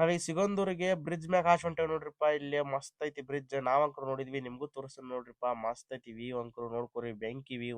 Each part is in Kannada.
ನಾವೀಗ ಸಿಗಂದೂರಿಗೆ ಬ್ರಿಡ್ಜ್ ಮ್ಯಾಗ ಹಾಸ್ ಹೊಂಟೇವ್ ನೋಡ್ರಿಪ್ಪ. ಇಲ್ಲಿ ಮಸ್ತ್ ಐತಿ ಬ್ರಿಡ್ಜ್ ನಾವಂಕರು ನೋಡಿದ್ವಿ, ನಿಮ್ಗೂ ತೋರಿಸ್ತೀನಿ ನೋಡ್ರಿಪ್ಪ. ಮಸ್ತ್ ಐತಿ ವ್ಯೂ ಅಂಕರು ನೋಡ್ಕೊರಿ. ಬೆಂಕಿ ವ್ಯೂ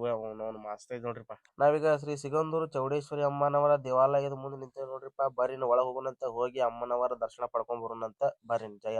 ಮಸ್ತ್ ಐತಿ ನೋಡ್ರಿಪ್ಪ. ನಾವೀಗ ಶ್ರೀ ಸಿಗಂದೂರು ಚೌಡೇಶ್ವರಿ ಅಮ್ಮನವರ ದೇವಾಲಯದ ಮುಂದೆ ನಿಂತೇವ್ ನೋಡ್ರಿಪ್ಪ. ನಾವ್ ಒಳಗ್ ಹೋಗೋಣಂತ ಹೋಗಿ ಅಮ್ಮನವರ ದರ್ಶನ ಪಡ್ಕೊಂಡ್ ಬರೋಣಂತ ಬರ್ರಿ ಜಯ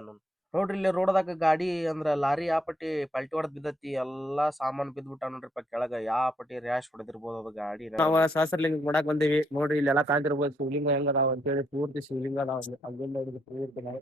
ನೋಡ್ರಿ ಇಲ್ಲಿ ರೋಡ್ದಾಗ ಗಾಡಿ ಅಂದ್ರ ಲಾರಿ ಯಾಪಟ್ಟಿ ಪಲ್ಟಿ ಹೊಡೆದ್ ಬಿದ್ದತಿ ಎಲ್ಲಾ ಸಾಮಾನ್ ಬಿದ್ಬಿಟ್ಟ ನೋಡ್ರಿಪ್ಪ ಕೆಳಗ. ಯಾ ಪಟ್ಟಿ ರ್ಯಾಶ್ ಹೊಡೆದಿರ್ಬೋದು ಅದು ಗಾಡಿ ನಾವ ಸಹಸ್ರಲಿಂಗ ಮಾಡಕ್ ಬಂದೇವಿ. ನೋಡ್ರಿ ಇಲ್ಲೆಲ್ಲಾ ಕಾಣ್ತಿರ್ಬೋದು ಶಿವಲಿಂಗ ಹೆಂಗ ಅದಾವ ಅಂತೇಳಿ ಪೂರ್ತಿ ಶಿವಲಿಂಗ ಅದಾವ ಅಲ್ಲಿಂದ ಹಿಡಿದು ಪೂರ್ತಿ ಯಾವ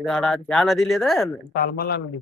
ಇದು ಆಡ ಯಾ ನದಿ ಇಲ್ಲಿ ಇದೆ ತಾಲ್ಮಲ ನದಿ.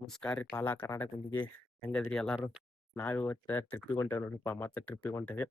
ನಮಸ್ಕಾರ ರೀ ಪಾಲಾ ಕರ್ನಾಟಕ ಬಂದಿಗೆ ಹೆಂಗದ್ರಿ ಎಲ್ಲಾರು? ನಾವ್ ಇವತ್ತ ಟ್ರಿಪ್ಪಿಗೆ ಹೊಂಟೇವಿ ನೋಡ್ರಿಪ್ಪ ಮತ್ತೆ ಟ್ರಿಪ್ಪಿಗೆ ಹೊಂಟೇವಿ.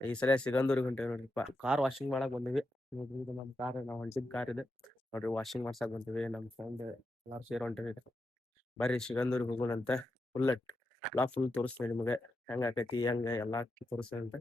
ಈ ಸಲ ಸಿಗಂದೂರಿಗೆ ಹೊಂಟೇವಿ ನೋಡ್ರಿಪ್ಪ ಕಾರ್ ವಾಷಿಂಗ್ ಮಾಡಕ್ ಬಂದಿವಿ. ನೋಡ್ರಿ ಇದು ನಮ್ ಕಾರ್ ನಾವು ಹೊಂಟಿದ್ ಕಾರ್ ಇದೆ. ನೋಡ್ರಿ ವಾಷಿಂಗ್ ಮಾಡ್ಸಕ್ ಬಂದಿವಿ ನಮ್ ಫ್ರೆಂಡ್ ಎಲ್ಲಾರು ಸೇರ್ ಹೊಂಟಿವಿ. ಬರ್ರಿ ಹೋಗೋಣ ಅಂತ ಫುಲ್ಲಟ್ ಎಲ್ಲಾ ಫುಲ್ ತೋರಿಸ್ತೀನಿ ನಿಮಗೆ. ಹೆಂಗ್ ಆಕೈತಿ ಹೆಂಗ ಎಲ್ಲಾ ತೋರಿಸ್ತೀನಿ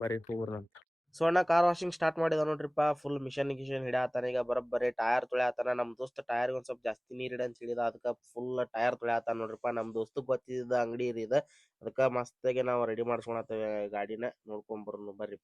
ಬರ್ರಿ ಹೋಗೋಣ ಅಂತ. ಸೊ ಅಣ್ಣ ಕಾರ್ ವಾಷಿಂಗ್ ಸ್ಟಾರ್ಟ್ ಮಾಡಿದ ನೋಡ್ರಿಪ್ಪ ಫುಲ್ ಮಿಷನ್ ಗಿಷನ್ ಹಿಡಿಯತಾನ ಈಗ ಬರೋಬ್ಬರಿ ಟೈರ್ ತುಳಿಯತಾನ ನಮ್ ದೋಸ್ತ ಟೈರ್ ಒಂದ್ ಸ್ವಲ್ಪ ಜಾಸ್ತಿ ನೀರ್ ಇಡ ಅಂತ ಹೇಳಿದ ಅದಕ್ಕ ಫುಲ್ ಟೈರ್ ತುಳಿಯತಾನ ನೋಡ್ರಿಪ್ಪ ನಮ್ ದೋಸ್ತ ಗೊತ್ತಿದ್ದ ಅಂಗಡಿ ರೀ ಇದ. ಅದಕ್ಕ ಮಸ್ತಾಗಿ ನಾವು ರೆಡಿ ಮಾಡ್ಸ್ಕೊಳತ್ತೇವೆ ಗಾಡಿನ ನೋಡ್ಕೊಂಡ್ ಬರೋಣ ಬರ್ರಿ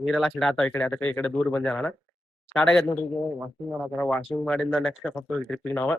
ನೀರೆಲ್ಲ ಸಿಡಾತಾವ ಈ ಕಡೆ ಅದಕ್ಕೆ ಈ ಕಡೆ ದೂರ ಬಂದ್ಯಾನ ನಾನು ಸ್ಟಾರ್ಟ್ ಆಗೈತೆ ನೋಡ್ರಿ ಈಗ ವಾಷಿಂಗ್ ಮಾಡತ್ತಾರ ವಾಷಿಂಗ್ ಮಾಡಿಂದ ನೆಕ್ಸ್ಟ್ ಹೊತ್ತು ಟ್ರಿಪ್ಪಿಗೆ ನಾವು.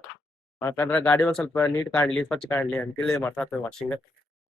ಯಾಕಂದ್ರೆ ಗಾಡಿ ಒಂದು ಸ್ವಲ್ಪ ನೀಟ್ ಕಾಣಲಿ, ಸ್ವಚ್ಛ ಕಾಣ್ಲಿ ಅಂತೇಳಿ ಮಾಡ್ತಾ ವಾಷಿಂಗ್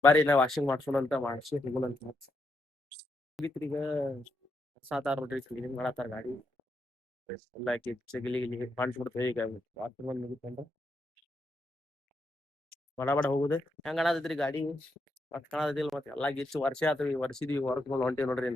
ಬಾರಿ ನಾ ವಾಷಿಂಗ್ ಮಾಡ್ಸೋಣ ಅಂತ ಮಾಡಿಸಿ. ಅಂತ ಈಗ ಸಾತಾರ ನೋಡ್ರಿ ಕ್ಲೀನಿಂಗ್ ಮಾಡತ್ತಾರ ಗಾಡಿ. ಎಲ್ಲ ಹಾಕಿ ಚಗಿಲಿ ಗಿಲಿ ಕಾಣಿಸ್ಬಿಡ್ತೇವೆ ಈಗ ವಾಷಿಂಗ್ ಒಂದು ಮುಗಿತಂದ್ರೆ. ಬಡ ಬಡ ಹೋಗುದು. ಹೆಂಗ್ ಕಾಣತೈತ್ರಿ ಗಾಡಿ? ಮತ್ತೆ ಕಾಣತೈತಿಲ್ಲ ಮತ್ತೆ ಎಲ್ಲಾ ಗಿಚ್ಚು ವರ್ಷ ಆತ್ರಿ ವರ್ಷಿದೀವಿ ಹೊರಸ್ಕೊಂಡು ಹೊಂಟೇವಿ ನೋಡ್ರಿ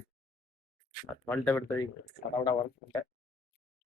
ಮತ್ತ್ ಹೊಂಟೆ ಬಿಡ್ತೇವೆ ಈಗ. ಬಡ ಬಡ ವರ್ಷ ಹೊಂಟೆ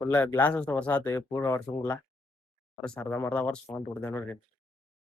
ಫುಲ್ ಗ್ಲಾಸ್ ಅಷ್ಟು ವರ್ಷ ಆತು ಪೂರ ವರ್ಷಂಗಿಲ್ಲ ವರ್ಷ ಅರ್ಧ ಮರ್ಧ ವರ್ಷ ಹೊಂಟ್ ಬಿಡ್ದೆ ನೋಡ್ರಿ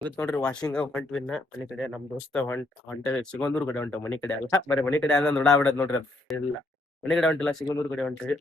ಮುಗಿತ್ ನೋಡ್ರಿ ವಾಷಿಂಗ್ ಹೊಂಟ್ವಿ ಮನಿ ಕಡೆ ನಮ್ ದೋಸ್ತ ಹೊಂಟ್ ಹೊಂಟೇವಿ ಸಿಗಂದೂರ್ ಕಡೆ ಹೊಂಟ ಮನಿ ಕಡೆ ಅಲ್ಲ ಬರೀ ಮನಿ ಕಡೆ ಅಲ್ಲ ನೋಡಾ ಬಿಡದ್ ನೋಡ್ರಿ ಇಲ್ಲ ಮನಿ ಕಡೆ ಹೊಂಟಿಲ್ಲ ಸಿಗಂದೂರ್ ಕಡೆ ಹೊಂಟ್ರಿ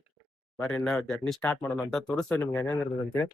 ಬರ್ರಿ ಇನ್ನ ಜರ್ನಿ ಸ್ಟಾರ್ಟ್ ಮಾಡೋಣ ಅಂತ ತೋರಿಸ್ತೇವೆ ನಿಮ್ಗೆ ಹೆಂಗ್ ಇರ್ತದೆ ಅಂತೇಳಿ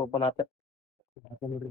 ಓಪನ್ ಆತ ನೋಡ್ರಿ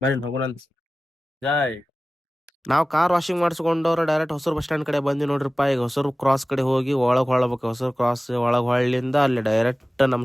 ಬರ್ರಿ ಹೋಗೋಣ ಜೈ ನಾವ್ ಕಾರ್ ವಾಷಿಂಗ್ ಮಾಡಿಸ್ಕೊಂಡವ್ರು ಡೈರೆಕ್ಟ್ ಹೊಸೂರು ಬಸ್ ಸ್ಟ್ಯಾಂಡ್ ಕಡೆ ಬಂದು ನೋಡ್ರಿಪ್ಪ. ಈಗ ಹೊಸೂರು ಕ್ರಾಸ್ ಕಡೆ ಹೋಗಿ ಒಳಗೆ ಹೊಳ್ಬೇಕು. ಹೊಸೂರು ಕ್ರಾಸ್ ಒಳಗೆ ಹೊಳ್ಳಿಂದ ಅಲ್ಲಿ ಡೈರೆಕ್ಟ್ ನಮ್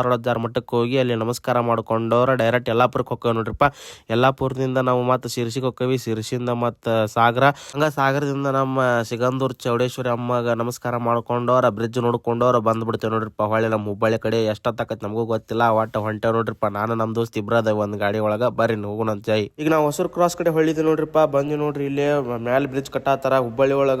ಜಾರ್ ಮಠಕ್ಕೆ ಹೋಗಿ ಅಲ್ಲಿ ನಮಸ್ಕಾರ ಮಾಡ್ಕೊಂಡವ್ರ ಡೈರೆಕ್ಟ್ ಯಲ್ಲಾಪುರಕ್ಕೆ ಹೋಗ್ತೇವೆ ನೋಡ್ರಿಪ್ಪ. ಯಲ್ಲಾಪುರದಿಂದ ನಾವು ಮತ್ತೆ ಶಿರ್ಸಿಗೆ ಹೋಗ್ತೀವಿ. ಶಿರ್ಸಿಯಿಂದ ಮತ್ತೆ ಸಾಗರ. ಹಂಗ ಸಾಗರದಿಂದ ನಮ್ಮ ಸಿಗಂದೂರ್ ಚೌಡೇಶ್ವರಿ ಅಮ್ಮಗ ನಮಸ್ಕಾರ ಮಾಡ್ಕೊಂಡವ್ರ ಬ್ರಿಡ್ಜ್ ನೋಡ್ಕೊಂಡವ್ರ ಬಂದ್ಬಿಡ್ತೇವೆ ನೋಡ್ರಿಪ್ಪ. ಹೊಳ್ಳಿ ನಮ್ಮ ಹುಬ್ಬಳ್ಳಿ ಕಡೆ ಎಷ್ಟೊತ್ತಾಕತ್ತೆ ನಮಗೂ ಗೊತ್ತಿಲ್ಲ. ಒಟ್ಟು ಹೊಂಟೇವ್ ನೋಡ್ರಿಪ್ಪ. ನಾನು, ನಮ್ಮ ದೋಸ್ತ್ ಇಬ್ಬರದ ಒಂದು ಗಾಡಿ ಒಳಗ. ಬರ್ರಿ ಹೋಗೋಣ ಅಂತ ಜೈ. ಈಗ ನಾವು ಹೊಸೂರು ಕ್ರಾಸ್ ಕಡೆ ಹೊಳ್ಳಿದ್ವಿ ನೋಡ್ರಿಪ್ಪ. ಬಂದು ನೋಡ್ರಿ ಇಲ್ಲಿ ಮ್ಯಾಲ್ ಬ್ರಿಡ್ಜ್ ಕಟ್ಟಾತಾರ. ಹುಬ್ಬಳ್ಳಿ ಒಳಗ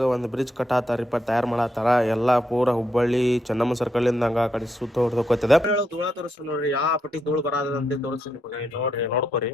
ಒಂದು ಬ್ರಿಡ್ಜ್ ಕಟ್ಟಾತಾರಿಪ್ಪ. ತಯಾರು ಮಾಡತ್ತಾರ. ಎಲ್ಲಾ ಪೂರ ಹುಬ್ಬಳ್ಳಿ, ಚೆನ್ನಮ್ಮ ಸರ್ಕಲ್ ಹಂಗ ಆ ಕಡೆ ಸುತ್ತ ಹೊಡೆದೋಕೋತದ ಧೂಳ ತೋರಿಸ್ ನೋಡ್ರಿ ಯಾವ ಪಟ್ಟಿ ಧೂಳು ಬರಾದಂತೆ ತೋರಿಸ್ ನಿಮಗೆ ನೋಡ್ರಿ ನೋಡ್ಕೊರಿ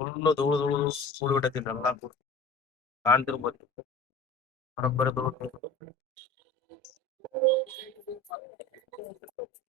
ಫುಲ್ ಧೂಳು ಧೂಳು ಕೂಡ್ ಬಿಟ್ಟೈತಿ ಎಲ್ಲಾ ಕೂಡ ಕಾಣ್ತಿರ್ಬೋದು ಬರೋಬ್ಬರಿ ಧೂಳು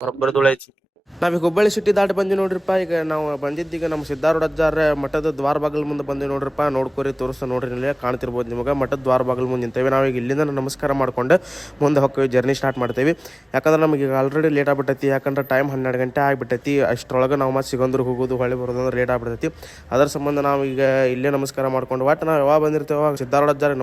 ಬರೋಬ್ಬರಿ ಧೂಳು ಐತಿ ನಾವೀಗ ಹುಬ್ಬಳ್ಳಿ ಸಿಟಿ ದಾಟಿ ಬಂದಿ ನೋಡ್ರಿಪ್ಪ. ಈಗ ನಾವು ಬಂದಿದ್ದೀಗ ನಮ್ಮ ಸಿದ್ಧಾರೂಢ ಅಜ್ಜಾರ ಮಠದ ದ್ವಾರ ಬಾಗಿಲು ಮುಂದೆ ಬಂದಿ ನೋಡ್ರಿಪ್ಪ. ನೋಡ್ಕೊರಿ ತೋರಿಸ್ತಾ ನೋಡ್ರಿ ಇಲ್ಲಿ ಕಾಣ್ತಿರ್ಬೋದು ನಿಮಗೆ. ಮಠದ ದ್ವಾರ ಬಾಗಿಲು ಮುಂದೆ ನಿಂತೇವೆ. ನಾವೀಗ ಇಲ್ಲಿಂದ ನಮಸ್ಕಾರ ಮಾಡ್ಕೊಂಡು ಮುಂದೆ ಹೋಗ್ತೀವಿ ಜರ್ನಿ ಸ್ಟಾರ್ಟ್ ಮಾಡ್ತೇವೆ. ಯಾಕಂದ್ರೆ ನಮಗೆ ಈಗ ಆಲ್ರೆಡಿ ಲೇಟ್ ಆಗ್ಬಿಟ್ಟೈತಿ. ಯಾಕಂದ್ರೆ ಟೈಮ್ ಹನ್ನೆರಡು ಗಂಟೆ ಆಗಿಬಿಟ್ಟೈತಿ. ಅಷ್ಟರೊಳಗೆ ನಾವು ಮತ್ತೆ ಸಿಗಂದ್ರೆ ಹೋಗೋದು ಹೊಳೆ ಬರೋದು ಅಂದ್ರೆ ಲೇಟ್ ಆಗ್ಬಿಡ್ತೈತಿ ಅದರ ಸಂಬಂಧ ನಾವು ಈಗ ಇಲ್ಲೇ ನಮಸ್ಕಾರ ಮಾಡ್ಕೊಂಡು ಒಟ್ಟು ನಾವು ಯಾವಾಗ ಬಂದಿರ್ತೇವೆ ಅವಾಗ ಸಿದ್ಧಾರೂಢ ಅಜ್ಜಾರ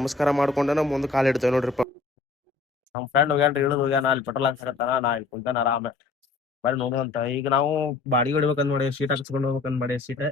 ನಮಸ್ಕಾರ ಮಾಡ್ಕೊಂಡು ನಾವು ಮುಂದೆ ಕಾಲಿಡ್ತೇವೆ ನೋಡ್ರಿಪ್ಪ. ನಮ್ಮ ಫ್ರೆಂಡ್ ಹೋಗ್ಯಾನ್ರಿ, ಇಳಿದು ಹೋಗ್ಯಾನ. ಅಲ್ಲಿ ಪೆಟ್ರೋಲ್ ಹಾಕ್ಸಕತ್ತಾನ ನಾ ಇಲ್ಲಿ ಕುಂತಾನ ಆರಾಮ. ಬರ್ರಿ ಅಂತ. ಈಗ ನಾವು ಬಾಡಿಗೆ ಹೊಡಿಬೇಕಂದ್ ಮಾಡಿ ಸೀಟ್ ಹಾಕಿಸ್ಕೊಂಡು ಹೋಗ್ಬೇಕಂದ್ ಮಾಡಿ ಸೀಟ್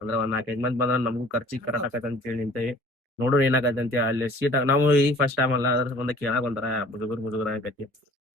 ಅಂದ್ರೆ ಒಂದ್ ನಾಲ್ಕೈದು ಮಂದಿ ಬಂದ್ರ ನಮಗೂ ಖರ್ಚಿಗೆ ಕರೆಕ್ಟ್ ಆಕೈತೆ ಅಂತ ಹೇಳಿ ನಿಂತೇವಿ. ನೋಡ್ರಿ ಏನಾಗತ್ತೆ ಅಂತ ಅಲ್ಲಿ ಸೀಟ್ ನಾವು ಈ ಫಸ್ಟ್ ಟೈಮ್ ಅಲ್ಲ ಅದ್ರ ಸಂಬಂಧ ಕೇಳಾಕ್ ಬಂದ್ರ ಮುಜುಗುರ್ ಮುಜುಗುರ ಆಗೈತಿ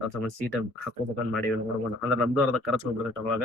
ಅದ್ರ ಸಂಬಂಧ ಸೀಟ್ ಹಾಕೋಬೇಕಂತ ಮಾಡೀವಿ ನೋಡ್ಬೋಣ ಅಂದ್ರೆ ನಮ್ದು ಅರ್ಧ ಖರ್ಚು ಹೋಗ್ಬಿಡ್ತೈತೆ ಅವಾಗ.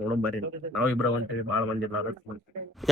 ನೋಡೋಣ ನಾವು ಇಬ್ರ ಹೊಂಟಿವಿ, ಬಾಳ ಮಂದಿ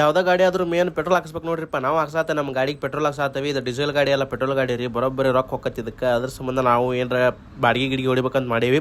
ಯಾವ್ದ ಗಾಡಿ ಆದ್ರೂ ಮೇನ್ ಪೆಟ್ರೋಲ್ ಹಾಕ್ಸ್ಬೇಕು ನೋಡ್ರಿಪ್ಪ. ನಾವು ಹಾಕ್ಸಾತ ನಮ್ಮ ಗಾಡಿಗೆ ಪೆಟ್ರೋಲ್ ಹಾಕ್ಸಾತವಿ. ಇದು ಡೀಸೆಲ್ ಗಾಡಿ ಎಲ್ಲ ಪೆಟ್ರೋಲ್ ಗಾಡಿ ರೀ. ಬರೋಬ್ಬರಿ ರೊಕ್ಕ ಹೊಕ್ಕತ್ ಇದಕ್ಕೆ. ಅದ್ರ ಸಂಬಂಧ ನಾವು ಏನ್ರ ಬಾಡಿಗೆ ಗಿಡಿಗೆ ಹೊಡಿಬೇಕಂತ ಮಾಡೀವಿ.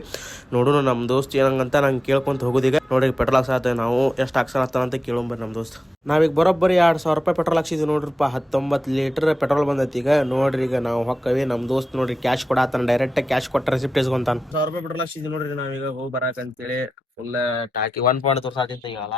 ನೋಡೋಣ ನಮ್ಮ ದೋಸ್ತ್ ಏನಂಗಂತ ನಂಗೆ ಕೇಳ್ಕೊಂತ ಹೋಗುದೀಗ ನೋಡಿ ಪೆಟ್ರೋಲ್ ಹಾಕ್ಸಾತ ನಾವು. ಎಷ್ಟು ಹಾಕ್ಸಾತಾನ ಅಂತ ಕೇಳೋಂಬರ್ರಿ ನಮ್ಮ ದೋಸ್ತ್. ನಾವೀಗ ಬರೋಬ್ಬರಿ ಎರಡು ಸಾವಿರ ರೂಪಾಯಿ ಪೆಟ್ರೋಲ್ ಹಾಕ್ಸಿದ್ವಿ ನೋಡ್ರಿಪ್ಪ. ಹತ್ತೊಂಬತ್ತು ಲೀಟರ್ ಪೆಟ್ರೋಲ್ ಬಂದೈತಿ ಈಗ. ನೋಡ್ರಿ ಈಗ ನಾವು ಹೊಕ್ಕವಿ. ನಮ್ಮ ದೋಸ್ತ್ ನೋಡ್ರಿ ಕ್ಯಾಶ್ ಕೊಡಾತನ. ಡೈರೆಕ್ಟ್ ಕ್ಯಾಶ್ ಕೊಟ್ಟ ರೆಸಿಪ್ಟ್ ಇಸ್ಕೊಂತಾನ ಸಾವಿರ ರೂಪಾಯಿ ಬಿಡ್ರಲ್ಲ ಹಾಕ್ಸಿದ್ವಿ ನೋಡ್ರಿ ನಾವೀಗ ಹೋಗಿ ಹೇಳಿ ಫುಲ್ ಟಾಕಿ ಒನ್ ಪಾಯಿಂಟ್ ತೋರ್ಸಾತೈತಿ ಈಗಲ್ಲ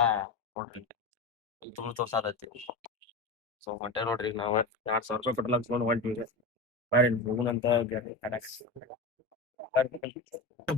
ನೋಡ್ರಿ. ತುಂಬ ತೋರ್ಸಾತೈತಿ ಸೊ ಹೊಂಟೆ ನೋಡ್ರಿ ಈಗ ನಾವು. ಎರಡ್ ಸಾವಿರ ರೂಪಾಯಿ ಪೆಟ್ರೋಲ್ ಅಂತ ಹೊಂಟಿವಿ ಈಗ. ಬರ್ರಿ ಹೋಗುಣಂತ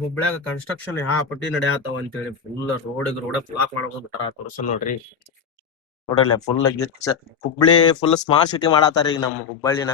ಹುಬ್ಳ್ಯಾಗ ಕನ್ಸ್ಟ್ರಕ್ಷನ್ ಯಾವ ಪಟ್ಟಿ ನಡೆಯತ್ತಾವ ಅಂತೇಳಿ ಫುಲ್ ರೋಡ್ ರೋಡ್ ಬ್ಲಾಕ್ ಮಾಡ್ಕೊಂಡ್ ಬಿಟ್ಟಾರ ತೋರ್ಸ ನೋಡ್ರಿ. ನೋಡ್ರಲ್ಲ ಫುಲ್ ಗಿಚ್ಚ. ಹುಬ್ಳಿ ಫುಲ್ ಸ್ಮಾರ್ಟ್ ಸಿಟಿ ಮಾಡತ್ತಾರ ಈಗ ನಮ್ಮ ಹುಬ್ಬಳ್ಳಿನ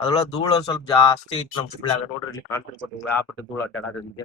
ಅದ್ರೊಳಗ ಧೂಳು ಸ್ವಲ್ಪ ಜಾಸ್ತಿ ಐತಿ ನಮ್ ಹುಬ್ಳ್ಯಾಗ ನೋಡ್ರಿ ಇಲ್ಲಿ ಕಾಣ್ತಿರ್ಬೋದು ವ್ಯಾಪಟ್ಟು ಪಟ್ಟಿ ಧೂಳು ಅಡ್ಡಾಡೋದಿಕ್ಕೆ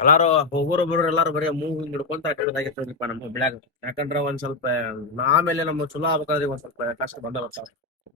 ಎಲ್ಲಾರು ಬರೋರು ಎಲ್ಲಾರು ಬರೀ ಮೂವ್ ಹಿಂಗ್ ಹಿಡ್ಕೊಂತ ಅಡ್ಡಾಡೋದಾಗೈತೆ ನಮ್ ನಮ್ಮ ಹುಬ್ಳ್ಯಾಗ ಯಾಕಂದ್ರ ಒಂದ್ ಸ್ವಲ್ಪ, ಆಮೇಲೆ ನಮ್ಮ ಚಲೋ ಆಗ್ಬೇಕಾದ್ರೆ ಒಂದ್ ಸ್ವಲ್ಪ ಕಷ್ಟ ಬಂದ ಬರ್ತಾವ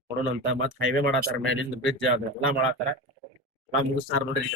ಕೊಡೋಣ ಅಂತ ಮತ್ ಹೈವೇ ಮಾಡತ್ತಾರ, ಮೇಲಿಂದ ಬ್ರಿಡ್ಜ್ ಅದು ಎಲ್ಲಾ ಮಾಡತ್ತಾರ. ಎಲ್ಲಾ ಮುಗಿಸ್ತಾರ ನೋಡ್ರಿ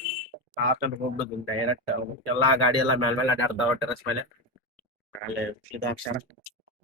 ಕಾಕೊಂಡ್ ಹೋಗ್ಬಿಡುದು ಡೈರೆಕ್ಟ್ ಎಲ್ಲಾ ಗಾಡಿ ಎಲ್ಲಾ ಮೇಲ್ ಮೇಲೆ ಅಡ್ಡಾಡ್ತಾವ ಟೆರಸ್ ಮೇಲೆ ಅಲ್ಲಿ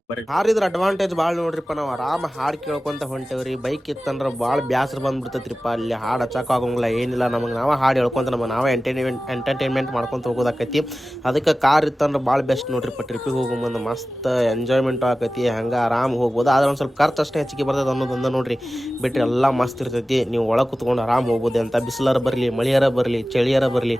ಇದ್ರ ಅಡ್ವಾಂಟೇಜ್ ಭಾಳ ನೋಡ್ರಿಪ್ಪ ನಾವು ಆರಾಮ ಹಾಡು ಕೇಳ್ಕೊಂತ ಹೊಂಟೇವ್ರಿ. ಬೈಕ್ ಇತ್ತಂದ್ರ ಭಾಳ ಬ್ಯಾಸರ ಬಂದ್ಬಿಡ್ತೈತ್ರಿಪ್ಪ. ಅಲ್ಲಿ ಹಾಡು ಹಚ್ಚಕ್ ಆಗಂಗಿಲ್ಲ, ಏನಿಲ್ಲ. ನಮಗೆ ನಾವ ಹಾಡು ಹೇಳ್ಕೊಂತ ನಮಗೆ ನಾವೇ ಎಂಟರ್ಟೈನ್ಮೆಂಟ್ ಎಂಟರ್ಟೈನ್ಮೆಂಟ್ ಮಾಡ್ಕೊಂತ ಹೋಗೋದಾಕೈತಿ ಅದಕ್ಕೆ ಕಾರ್ ಇತ್ತಂದ್ರ ಭಾಳ ಬೆಸ್ಟ್ ನೋಡ್ರಿಪ್ಪ ಟ್ರಿಪ್ಪಿಗೆ ಹೋಗೋ ಮುಂದೆ. ಮಸ್ತ್ ಎಂಜಾಯ್ಮೆಂಟ್ ಆಕೈತಿ. ಹಂಗೆ ಆರಾಮ್ ಹೋಗ್ಬೋದು. ಆದ್ರೆ ಒಂದು ಸ್ವಲ್ಪ ಖರ್ಚು ಅಷ್ಟೇ ಹೆಚ್ಚಿಗೆ ಬರ್ತದೆ ಅನ್ನೋದೊಂದು ನೋಡ್ರಿ. ಬಿಟ್ರೆ ಎಲ್ಲ ಮಸ್ತ್ ಇರ್ತೈತಿ. ನೀವು ಒಳಗೆ ಕುತ್ಕೊಂಡು ಆರಾಮ್ ಹೋಗ್ಬೋದು. ಅಂತ ಬಿಸಿಲರ ಬರಲಿ, ಮಳಿಯಾರ ಬರಲಿ, ಚಳಿಯಾರ ಬರಲಿ,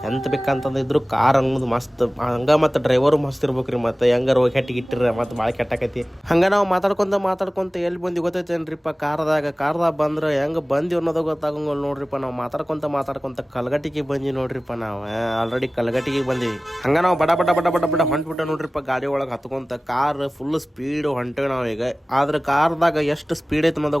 ಎಂತ ಬೇಕಂತಂದಿದ್ರು ಕಾರ್ ಅನ್ನೋದು ಮಸ್ತ್. ಹಂಗ ಮತ್ತು ಡ್ರೈವರು ಮಸ್ತ್ ಇರ್ಬೇಕ್ರಿ ಮತ್ತೆ ಹೆಂಗಾರ ಹೋಗಿ ಹೆಟ್ಟಿಗೆ ಇಟ್ಟಿರ ಮತ್ತೆ ಭಾಳ ಕೆಟ್ಟಾಕೈತಿ. ಹಂಗ ನಾವು ಮಾತಾಡ್ಕೊಂತ ಮಾತಾಡ್ಕೊಂತ ಎಲ್ಲಿ ಬಂದು ಗೊತ್ತೈತೇನ್ರಿಪ್ಪ? ಕಾರ್ದಾಗ ಕಾರ್ದಾಗ ಬಂದ್ರೆ ಹೆಂಗೆ ಬಂದಿ ಅನ್ನೋದು ಗೊತ್ತಾಗಂಗಲ್ ನೋಡ್ರಿಪ್ಪ. ನಾವು ಮಾತಾಡ್ಕೊಂತ ಮಾತಾಡ್ಕೊಂತ ಕಲ್ಗಟ್ಟಿಗೆ ಬಂದಿ ನೋಡ್ರಿಪ್ಪ ನಾವು. ಆಲ್ರೆಡಿ ಕಲ್ಗಟ್ಟಿಗೆ ಬಂದಿ ಹಂಗ ನಾವು ಬಡ ಬಡ ಬಡ ಬಡ ಬಡ ಹೊಂಟ್ಬಿಟ್ಟ ನೋಡ್ರಿಪ್ಪ ಗಾಡಿ ಒಳಗೆ ಹತ್ಕೊಂತ ಕಾರ್ ಫುಲ್ ಸ್ಪೀಡ್ ಹೊಂಟೇವಿ ಈಗ. ಆದ್ರೆ ಕಾರ್ದಾಗ ಎಷ್ಟು ಸ್ಪೀಡ್ ಐತೆ ಅನ್ನೋದು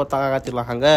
ಗೊತ್ತಾಗತ್ತಿಲ್ಲ ಹಂಗೆ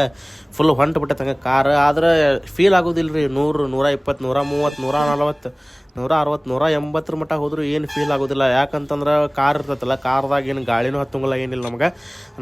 ಫುಲ್ ಹೊಂಟ್ಬಿಟ್ಟೈತೆ ಹಂಗೆ ಕಾರ್ ಆದ್ರೆ ಫೀಲ್ ಆಗೋದಿಲ್ಲ ರೀ ನೂರು, ನೂರ ಇಪ್ಪತ್ತು, ನೂರ ಮೂವತ್ತು, ನೂರ ನಲವತ್ತು. ನೂರ ಅರವತ್ತು ನೂರ ಎಂಬತ್ತರ ಮಟ್ಟ ಹೋದ್ರೂ ಏನು ಫೀಲ್ ಆಗೋದಿಲ್ಲ. ಯಾಕಂತಂದ್ರೆ ಕಾರ್ ಇರ್ತೈತಲ್ಲ ಕಾರ್ದಾಗ ಏನು ಗಾಳಿನೂ ಹತ್ತಂಗಿಲ್ಲ, ಏನಿಲ್ಲ ನಮಗೆ.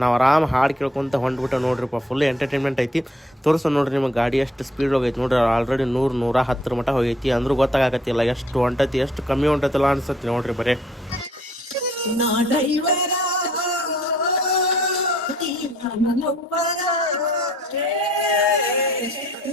ನಾವು ಆರಾಮ್ ಹಾಡು ಕೇಳ್ಕೊಂತ ಹೊಂಡ್ಬಿಟ್ಟು ನೋಡ್ರಿಪ್ಪ ಫುಲ್ ಎಂಟರ್ಟೈನ್ಮೆಂಟ್ ಐತಿ. ತೋರಿಸೋ ನೋಡ್ರಿ ನಿಮಗೆ ಗಾಡಿ ಎಷ್ಟು ಸ್ಪೀಡ್ ಹೋಗೈತಿ ನೋಡ್ರಿ ಆಲ್ರೆಡಿ ನೂರು ನೂರ ಹತ್ತರ ಮಟ್ಟ ಹೋಗೈತಿ. ಅಂದ್ರೂ ಗೊತ್ತಾಗತ್ತಿಲ್ಲ ಎಷ್ಟು ಹೊಂಟೈತಿ, ಎಷ್ಟು ಕಮ್ಮಿ ಹೊಂಟೈತಿಲ್ಲ ಅನ್ಸತ್ತೆ ನೋಡ್ರಿ ಬರೀ.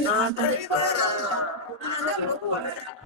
నా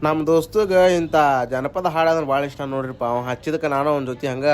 ನಮ್ಮ ದೋಸ್ತಗ ಇಂಥ ಜನಪದ ಹಾಡು ಅಂದ್ರೆ ಭಾಳ ಇಷ್ಟ ನೋಡ್ರಿಪ್ಪ. ಅವ ಹಚ್ಚಿದಕ್ಕೆ ನಾನು ಒಂದು ಜೊತೆ ಹಂಗೆ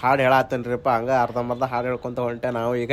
ಹಾಡು ಹೇಳತ್ತೇನ್ರಿಪ್ಪ ಹಂಗೆ ಅರ್ಧಂಬರ್ಧ ಹಾಡು ಹೇಳ್ಕೊತ ಹೊಂಟೆ ನಾವು ಈಗ.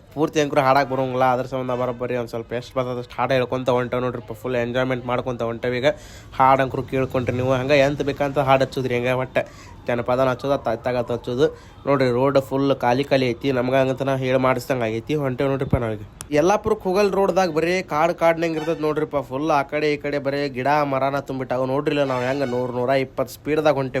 ಪೂರ್ತಿ ಅಂಕರು ಹಾಡಕ್ಕೆ ಬರೋಂಗಿಲ್ಲ, ಅದ್ರ ಸಂಬಂಧ ಬರೋಬ್ಬರಿ ಒಂದು ಸ್ವಲ್ಪ ಎಷ್ಟು ಬರ್ತದಷ್ಟು ಹಾಡು ಹೇಳ್ಕೊಂತ ಹೊಂಟೇವೆ ನೋಡ್ರಿಪ್ಪ ಫುಲ್ ಎಂಜಾಯ್ಮೆಂಟ್ ಮಾಡ್ಕೊತ ಹೊಂಟವೀಗ ಈಗ. ಹಾಡು ಅಂಕರು ಕೇಳ್ಕೊಂಡ್ರಿ ನೀವು, ಹಂಗೆ ಎಂತ ಬೇಕಂತ ಹಾಡು ಹಚ್ಚುದ್ರಿ, ಹಂಗೆ ಒಟ್ಟೆ ಜನಪದನ ಹಚ್ಚೋದು ತಾಗತ್ತ ಹಚ್ಚೋದು. ನೋಡ್ರಿ ರೋಡ್ ಫುಲ್ ಖಾಲಿ ಖಾಲಿ ಐತಿ, ನಮ್ಗೆ ಹಂಗಂತ ಹೇಳಿ ಮಾಡಿಸ್ದಂಗೆ ಆಗೈತಿ, ಹೊಂಟೇವೆ ನೋಡ್ರಿಪ್ಪ ನಾವೀಗ ಯಲ್ಲಾಪುರಕ್ಕೆ ಹೋಗಲ್ ರೋಡ್ದಾಗ ಬರೀ ಕಾಡು ಕಾಡ್ನಂಗೆ ಇರ್ತದೆ ನೋಡ್ರಿಪ್ಪ ಫುಲ್ ಆ ಕಡೆ ಈ ಕಡೆ ಬರೀ ಗಿಡ ಮರನ ತುಂಬಿಟ್ಟಾವ ನೋಡ್ರಿಲ್ಲ ನಾವು ಹೆಂಗೆ ನೂರು ನೂರ ಇಪ್ಪತ್ತು ಸ್ಪೀಡ್ದಾಗ ಹೊಂಟೆ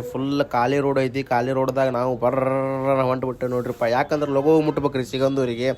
ಫುಲ್ ಖಾಲಿ ರೋಡ್ ಐತಿ, ಖಾಲಿ ರೋಡ್ದಾಗ ನಾವು ಬರ್ರ ಹೊಂಟ್ಬಿಟ್ಟೆ ನೋಡ್ರಿಪ್ಪ. ಯಾಕಂದ್ರೆ ಲಘು ಮುಟ್ಬೇಕ್ರಿ ಸಿಗಂದೂರಿಗೆ.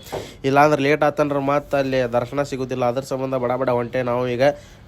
ಇಲ್ಲಾಂದ್ರೆ ಲೇಟ್ ಆತಂದ್ರೆ ಮತ್ತೆ ಅಲ್ಲಿ ದರ್ಶನ ಸಿಗೋದಿಲ್ಲ. ಅದ್ರ ಸಂಬಂಧ ಬಡ ಬಡ ಹೊಂಟೆ ನಾವು ಈಗ.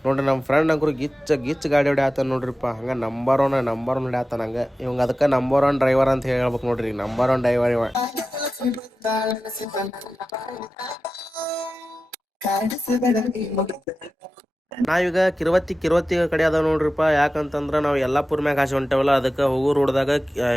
ನೋಡ್ರಿ ನಮ್ಮ ಫ್ರೆಂಡ್ ಅಂಕರು ಗಿಚ್ಚ ಗಿಚ್ಚ ಗಾಡಿ ಹೊಡ್ಯಾತ ನೋಡ್ರಿಪ್ಪ. ಹಂಗೆ ನಂಬರ್ ಒನ್ ನಂಬರ್ ಒನ್ ಹೊಡ್ಯಾತಾನ ಹಂಗೆ. ಇವಂಗ ಅದಕ್ಕೆ ನಂಬರ್ ಒನ್ ಡ್ರೈವರ್ ಅಂತ ಹೇಳ್ಬೇಕು ನೋಡ್ರಿ ನಂಬರ್ ಒನ್ ಡ್ರೈವರ್ ಇವ. ನಾವೀಗ ಕಿರುವತ್ತಿ ಕಿರುವತ್ತಿ ಕಡೆ ಅದಾವ ನೋಡ್ರಿಪ್ಪ. ಯಾಕಂತಂದ್ರೆ ನಾವು ಯಲ್ಲಾಪುರ ಮ್ಯಾಗ ಹಾಸಿ ಹೊಂಟೇವಲ್ಲ, ಅದಕ್ಕೆ ಹೋಗೋ ರೋಡ್ದಾಗ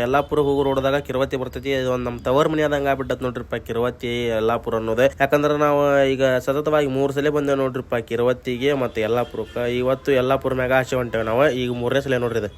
ಯಲ್ಲಾಪುರ ಹೋಗೋ ರೋಡ್ದಾಗ ಕಿರುವತ್ತಿ ಬರ್ತೈತಿ. ಒಂದು ನಮ್ಮ ತವರ್ ಮನಿ ಆದಂಗೆ ಆಗ್ಬಿಟ್ಟತ್ ನೋಡ್ರಿಪ್ಪ ಕಿರುವತ್ತಿ, ಯಲ್ಲಾಪುರ ಅನ್ನೋದು. ಯಾಕಂದ್ರೆ ನಾವು ಈಗ ಸತತವಾಗಿ ಮೂರು ಸಲ ಬಂದೇವೆ ನೋಡ್ರಿಪ್ಪ ಕಿರುವತ್ತಿಗೆ ಮತ್ತು ಯಲ್ಲಾಪುರಕ್ಕೆ. ಇವತ್ತು ಯಲ್ಲಾಪುರ ಮ್ಯಾಗ ಹಾಸಿ ಹೊಂಟೇವೆ ನಾವು. ಈಗ ಮೂರನೇ ಸಲ ನೋಡ್ರಿ ಇದು.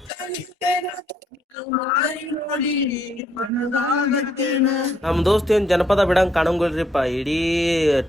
ನಮ್ಮ ದೋಸ್ತ ಏನ್ ಜನಪದ ಬಿಡಂಗ್ ಕಾಣಂಗಿಲ್ರಿಪ್ಪ, ಇಡೀ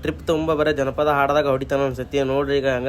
ಟ್ರಿಪ್ ತುಂಬ ಬರೇ ಜನಪದ ಹಾಡದಾಗ ಹೊಡಿತಾನ ಅನ್ಸತಿ ನೋಡ್ರಿ ಈಗ ಹಂಗ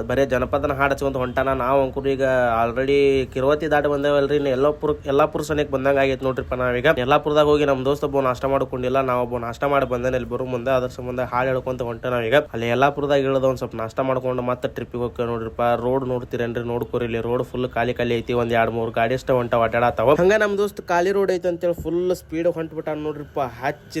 ಬರೇ ಜನಪದನ ಹಾಡ್ ಹಚ್ಕೊಂತ ಹೊಂಟಾನ ನಾವು ಅಂಕುರ್ ಈಗ ಆಲ್ರೆಡಿ ಕಿರುವತಿ ದಾಟಿ ಬಂದೇವಲ್ರಿ ಎಲ್ಲಾಪುರ ಎಲ್ಲಾಪುರ ಸನಿಕ್ ಬಂದಂಗ ಆಗೈತೆ ನೋಡ್ರಿಪ್ಪ ನಾವೀಗ. ಎಲ್ಲಾಪುರದಾಗ ಹೋಗಿ ನಮ್ಮ ದೋಸ್ತ ಒಬ್ಬ ನಾಷ್ಟ ಮಾಡ್ಕೊಂಡಿಲ್ಲ, ನಾವು ಒಬ್ಬ ನಾಷ್ಟ ಮಾಡಿ ಬಂದೇನೆ ಇಲ್ಲಿ ಬರೋ ಮುಂದೆ, ಅದ್ರ ಸಂಬಂಧ ಹಾಡು ಹೇಳ್ಕೊಂತ ಹೊಂಟ ನಾವೀಗ. ಅಲ್ಲಿ ಎಲ್ಲಾಪುರದಾಗ ಇಳದ ಒಂದ್ ಸ್ವಲ್ಪ ನಾಷ್ಟ ಮಾಡ್ಕೊಂಡು ಮತ್ತೆ ಟ್ರಿಪ್ಗೆ ಹೋಗ್ತೇವೆ ನೋಡ್ರಿಪ್ಪ ರೋಡ್ ನೋಡ್ತಿರೇನ್ರಿ, ನೋಡ್ಕೋರಿ ಇಲ್ಲಿ ರೋಡ್ ಫುಲ್ ಖಾಲಿ ಖಾಲಿ ಐತಿ, ಒಂದ್ ಎರಡ್ ಮೂರ್ ಗಾಡಿ ಅಷ್ಟೇ ಹೊಂಟಾವ. ಅಡ್ಡಾಡತ್ತಾವ. ಹಂಗ ನಮ್ ದೋಸ್ತ್ ಖಾಲಿ ರೋಡ್ ಐತಿ ಅಂತೇಳಿ ಫುಲ್ ಸ್ಪೀಡ್ ಹೊಂಟ್ಬಿಟ್ಟ ನೋಡ್ರಿಪ್ಪ. ಹಚ್ಚಿ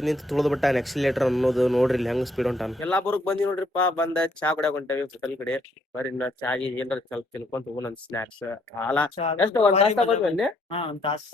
ನಿಂತು ತುಳಿದ್ ಬಿಟ್ಟ ಎಕ್ಸಿಲೇಟರ್ ಅನ್ನೋದು ನೋಡ್ರಿ ಇಲ್ಲಿ ಹೆಂಗ್ ಸ್ಪೀಡ್ ಹೊಂಟಾನ. ಎಲ್ಲಾ ಎಲ್ಲಾಪುರಕ್ ಬಂದಿ ನೋಡ್ರಿಪ್ಪ. ಬಂದ ಚಾ ಕುಡಿಯಾಗ ಹೊಂಟೇವಿ ಹೋಟೆಲ್ ಕಡೆ. ಬರೀ ನಾ ಚಾಗಿ ಏನಾರ ಸ್ವಲ್ಪ ತಿನ್ಕೊಂತ ಹೋಗೋಣ ಸ್ನಾಕ್ಸ್ ಹಾಲ. ಎಷ್ಟು ಒಂದ್ ತಾಸ್ದಾಗ ಬಂದ್ವಿ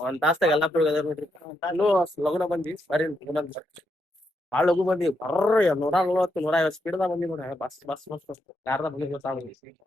ಒಂದ್ ತಾಸ್ದಾಗ ಎಲ್ಲಾಪುರ ಅದ ನೋಡ್ರಿ. ಲಗ್ನ ಲಗುನ ಬಂದಿ. ಬರೀ ಭಾಳ ಲಘು ಬಂದಿ ಬರ್ರಿ ನೂರ ನಲ್ವತ್ತು ನೂರ ಐವತ್ತು ಸ್ಪೀಡ್ದಾಗ ಬಂದಿ ನೋಡ್ರಿ. Bus bus bus bus. ಯಾರ್ದ ಬಂದಿ ಗೊತ್ತಾಗ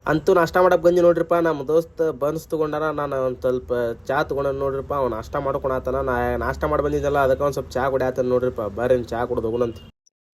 ಅಂತೂ ನಾಷ್ಟ ಮಾಡಕ್ ಬಂದಿ ನೋಡ್ರಿಪ್ಪ. ನಮ್ಮ ದೋಸ್ತ್ ಬನ್ಸ್ ತಗೊಂಡಾರ ನಾನು ಒಂದ್ ಸ್ವಲ್ಪ ಚಾ ತಗೊಂಡ ನೋಡ್ರಿಪ್ಪ. ಅವ್ನು ನಾಷ್ಟ ಮಾಡ್ಕೊಳತನ ನಾ ನಾಷ್ಟ ಮಾಡಿ ಬಂದಿದ್ದಲ್ಲ ಅದಕ್ಕೆ ಒಂದ್ ಸ್ವಲ್ಪ ಚಾ ಕುಡಿಯಾತನ ನೋಡ್ರಿಪ್ಪ. ಬರ್ರಿ ಚಾ ಕುಡ್ದು ಅಂತ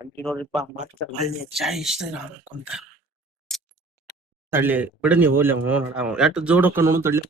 ಅಂತಿ ನೋಡ್ರಿಪ್ಪ ಮತ್ತೆ ಒಳ್ಳೆ ಚಾ ಇಷ್ಟ ಅಂತ ತಳ್ಳಿ ಬಿಡು ನೀವು ಹೋಗ್ಲಿ ಎಷ್ಟು ಜೋಡಕ್ಕ ನೋಡು ತಳ್ಳಿ.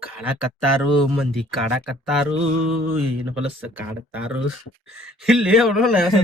ಕಾಡಕತ್ತಾರು ಮಂದಿ ಕಾಡಕತ್ತಾರು ಏನು ಹೊಲಸ ಕಾಡತ್ತಾರು ಇಲ್ಲಿ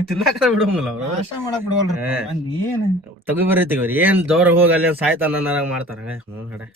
ತಿನ್ನಾಕ ಬಿಡಂಗಿಲ್ಲ ಅವ್ರು. ನಾಷ್ಟ ಮಾಡಕ್ ಬಿಡವಲ್ರಿ ಏನ್? ದೋರ ತಗೋರಿ ಏನ್ ದೋರ ಹೋಗಿ ಅಲ್ಲಿ ಸಾಯ್ತಾನ ಅನ್ನಂಗ್ ಮಾಡ್ತಾರ. ಹ್ಞೂ ನಡೆ.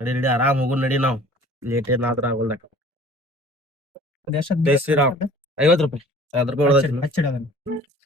ನಡಿ ನಡಿ ಆರಾಮ್ ಹೋಗು ನಡಿ ನಾವು. ಲೇಟ್ ಏನಾದ್ರ ಆಗೋಲ್ದಾಗ ಐವತ್ ಶ್ರೀರಾಮ್. ಐವತ್ತು ರೂಪಾಯಿ. ಐವತ್ತು ರೂಪಾಯಿ ಐವತ್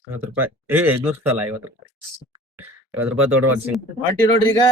ಐವತ್ತು ರೂಪಾಯಿ. ಏ ಐದ್ನೂರ್ ಐವತ್ತು ರೂಪಾಯಿ. ಐವತ್ತು ರೂಪಾಯಿ ದೊಡ್ಡ ಹೊಂಟಿ ನೋಡ್ರಿ ಈಗ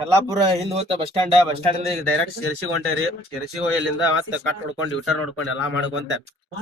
ಯಲ್ಲಾಪುರ ಹಿಂದ್ ಹೋಗ್ತಾ ಬಸ್ ಸ್ಟಾಂಡ್ ಬಸ್ ಸ್ಟಾಂಡ್ ಇಂದ ಈಗ ಡೈರೆಕ್ಟ್ ಶಿರ್ಸಿಗೆ ಹೊಂಟೇರಿ ಶಿರ್ಸಿಗೆ ಹೋಗಿ ಅಲ್ಲಿಂದ ಮತ್ತೆ ಕಟ್ ನೋಡ್ಕೊಂಡು ಯೂಟರ್ ನೋಡ್ಕೊಂಡು ಎಲ್ಲಾ ಮಾಡ್ಕೊಂತ.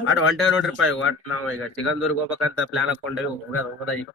ಅಡ್ ಹೊಂಟೇವಿ ನೋಡ್ರಿಪ್ಪ ಈಗ ಒಟ್ ನಾವು ಈಗ ಚಿಗಂದೂರ್ಗ್ ಹೋಗ್ಬೇಕಂತ ಪ್ಲಾನ್ ಹಾಕೊಂಡೇವಿ ಹೋಗೋದ ಹೋಗೋದ ಈಗ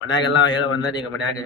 ಮನ್ಯಾಗೆಲ್ಲ ಹೇಳ ಬಂದ ಈಗ ಮನ್ಯಾಗ.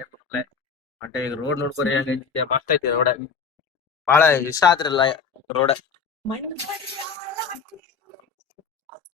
ಹೊಂಟೇವಿ ಈಗ ರೋಡ್ ನೋಡ್ಕೊರಿ ಹೆಂಗೈತಿ ಮಸ್ತ್ ಐತಿ ರೋಡ್ ಬಾಳ ಇಷ್ಟ ಆದ್ರಲ್ಲ ರೋಡ್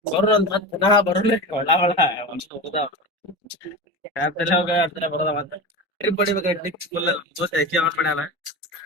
ಬರೋದ್ ಮತ್ ಪುನಃ ಬರೋಲ್ಲ ಒಳ ಒಳ ಒಂದ್ ಹೋಗುದ ಅದ್ರಲ್ಲೇ ಹೋಗ ಅದ್ರಲ್ಲೇ ಬರೋದ ಮತ್ತೆ ಟ್ರಿಪ್ ಹೊಡಿಬೇಕು ಟ್ರಿಪ್ ಫುಲ್ ದೋಸ್ತ ಹೆಚ್ಚಿ ಆನ್ ಮಾಡ್ಯಾನ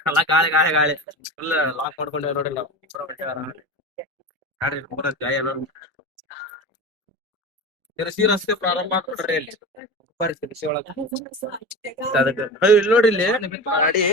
ಎಲ್ಲ ಗಾಳಿ ಗಾಳಿ ಗಾಳಿ ಫುಲ್ ಲಾಕ್ ಮಾಡ್ಕೊಂಡೇವ್ ನೋಡ್ರಿ ನಾವು ಇಬ್ರು ಹೊಂಟೇವ್ರ. ನೋಡ್ರಿ ಪೂರ ಜಾಯ ನೋಡಿ ತಿರ್ಸಿ ರಸ್ತೆ ಪ್ರಾರಂಭ ಆಗ್ಬಿಟ್ರಿ ಇಲ್ಲಿ ಬರ್ರಿ ತಿರ್ಸಿ ಒಳಗ ಅದಕ್ಕೆ ಅಯ್ಯೋ ಇಲ್ಲಿ ನೋಡ್ರಿ ಇಲ್ಲಿ ಗಾಡಿ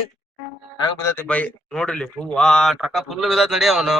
ಹೆಂಗ್ ಬಿದ್ದೈತಿ ಬೈ ನೋಡ್ರಿ ಇಲ್ಲಿ ಹೂವಾ ಟ್ರಕ್ಕ ಫುಲ್ ಬಿದ್ದೈತಿ ನಡಿ ಅವನು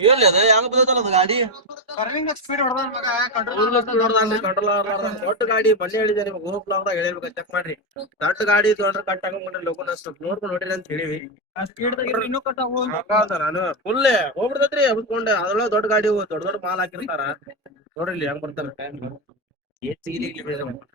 ಎಲ್ಲಿ ಅದ ಹೆಂಗ್ ಬಿದ್ದೈತಲ್ಲ ಅದು ಗಾಡಿ? ಸ್ಪೀಡ್ ಹೊಡೆದ ಮಗ ಕಂಟ್ರೋಲ್ ದೊಡ್ಡ ಗಾಡಿ ಬಂದೆ ಹೇಳಿದೆ ನಿಮ್ಗೆ ಹೋಗ್ಲಾರ್ದಾಗ ಹೇಳಬೇಕು ಚೆಕ್ ಮಾಡ್ರಿ. ದೊಡ್ಡ ಗಾಡಿ ತೊಗೊಂಡ್ರೆ ಕಟ್ ಹಾಕೊಂಡ್ಬಿಟ್ರೆ ಲೋಕನ್ ಸ್ವಲ್ಪ ನೋಡ್ಕೊಂಡು ನೋಡ್ರಿ ಅಂತ ಹೇಳಿವಿ. ಸ್ಪೀಡ್ ಇನ್ನೂ ಕಟ್ಟ ಹಂಗಾದ ನಾನು ಫುಲ್ ಹೋಗ್ಬಿಡ್ತೈತ್ರಿ ಅಬ್ಕೊಂಡೆ ಅದ್ರೊಳಗೆ ದೊಡ್ಡ ಗಾಡಿ ದೊಡ್ಡ ದೊಡ್ಡ ಮಾಲ್ ಹಾಕಿರ್ತಾರ. ನೋಡ್ರಿ ಇಲ್ಲಿ ಹೆಂಗ್ ಬರ್ತಾರ.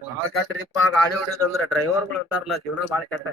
ಬಾಳ ಕೆಟ್ಟ್ರಿಪ್ಪ ಗಾಡಿ ಹೊಡಿಯೋದಂದ್ರ ಡ್ರೈವರ್ಗಳು ಅಂತಾರಲ್ಲ ಜೀವನ ಬಾಳ ಕೆಟ್ಟ.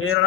ಏನ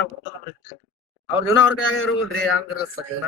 ಅವ್ರ. ಜೀವನ ಅವ್ರ ಕೈಯಾಗ ಇರೋಲ್ರಿ ಹಂಗ ಜೀವನ.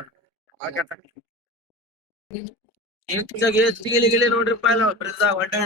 ನೋಡ್ರಿಪ್ಪ ಇಲ್ಲ ಹೊಂಟೇವ್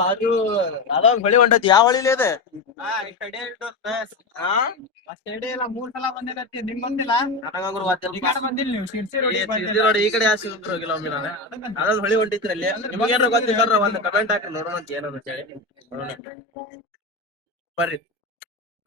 ಬಾಜು ಹೊಳಿ ಹೊಂಟೈತಿ. ಯಾವ ಹೊಳಿಲಿ ಇದೆ ಹಾ ಎಲ್ಲ ಮೂರ್ ಸಲ ಬಂದಿರತ್ತಿ. ನಿಮ್ ಬಂದಿಲ್ಲ? ನನಗಂಗ್ರು ಗೊತ್ತಿಲ್ಲ. ಬಂದಿಲ್ಲ ನೀವು. ಶಿರ್ಸಿ ನೋಡಿ ಈ ಕಡೆ ಯಾವ ಸಿಗುತ್ತೆ ಹೋಗಿಲ್ಲ ಒಮ್ಮೆ ನಾನು. ಅದ್ರಲ್ಲಿ ಹೊಳಿ ಹೊಂಟಿತ್ರಿ ಅಲ್ಲಿ. ನಿಮಗೇನ ಗೊತ್ತಿಲ್ಲ ಒಂದು ಕಮೆಂಟ್ ಹಾಕಿ ನೋಡೋಣ ಅಂತ ಹೇಳಿ. ನೋಡೋಣ. ಬರ್ರಿ.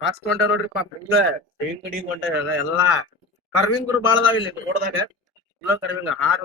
ಹಾಕ್ಸ್ಕೊಂಡೆ ನೋಡ್ರಿಪ್ಪ. ಫುಲ್ ಹಿಂಗಡಿ ಕೊಂಡೆ ಎಲ್ಲಾ. ಕರ್ವಿಂಗ್ ಬಾಳ ಅದಾವ ಇಲ್ಲಿ ನೋಡ್ದಾಗ ಇಲ್ಲ ಕರ್ವಿಂಗ್ ಆರು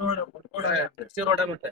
ರೋಡ್ ರೋಡ ಮತ್ತೆ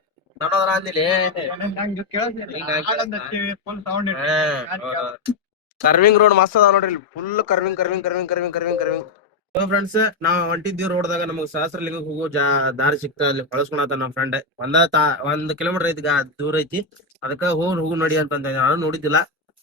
ಕರ್ವಿಂಗ್ ರೋಡ್ ಮಸ್ತ್ ಅದಾವ ನೋಡ್ರಿ full curving curving curving curving curving curving. Friends ನಾವ್ ಹೊಂಟಿದ್ದೀವಿ ರೋಡ್ದಾಗ. ನಮಗ್ ಸಹಸ್ರಲಿಂಗಕ್ಕೆ ಹೋಗೋ ಜಾ ದಾರಿ ಸಿಕ್ತ. ಅಲ್ಲಿ ಕಳ್ಸ್ಕೊಳತ ನಮ್ ಫ್ರೆಂಡ್ ಒಂದ ತಾ ಒಂದ್ ಕಿಲೋಮೀಟರ್ ಐತಿ ದೂರ ಐತಿ. ಅದಕ್ಕ ಹೋಗ್ ಹೋಗು ನೋಡಿ ಅಂತ ಅಂದೆ. ನಾನು ನೋಡಿದ್ದಿಲ್ಲ.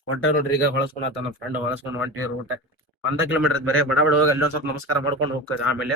ಹೊಂಟ ನೋಡ್ರಿ ಈಗ ಹೊಳಸ್ಕೊಳತ ನಮ್ ಫ್ರೆಂಡ್ ಹೊಳಸ್ಕೊಂಡ್ ಹೊಂಟಿ ರೂಟ್ ಒಂದ ಕಿಲೋಮೀಟರ್ ಬರೀ ಬಡ ಬಡ ಹೋಗಿ ಅಲ್ಲೊಂದ್ ಸ್ವಲ್ಪ ನಮಸ್ಕಾರ ಮಾಡ್ಕೊಂಡು ಹೋಗ್ತದೆ ಆಮೇಲೆ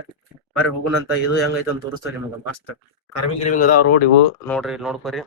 ಬರ್ರಿ ಹೋಗುನಂತ ಇದು ಹೆಂಗೈತೆ ಅಂತ ತೋರಿಸ್ತಾರೆ ನಿಮ್ಗೆ ಮಸ್ತ್ ಕರ್ವಿಂಗ್ ಗಿರಿಮಿಂಗ್ ಅದಾವ ರೋಡ್ ಇವು. ನೋಡ್ರಿ ನೋಡ್ಕೊರಿ.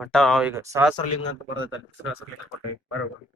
ಮಟ್ಟ ಈಗ ಸಹಸ್ರಲಿಂಗ ಅಂತ ಬರ್ತೈತೆ ಅಲ್ಲಿ. ಸಹಸ್ರಲಿಂಗ ಕೊಟ್ಟವಿ ಬರ್ರಿ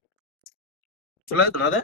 ಚಲೋ ಐತನ ಅದ?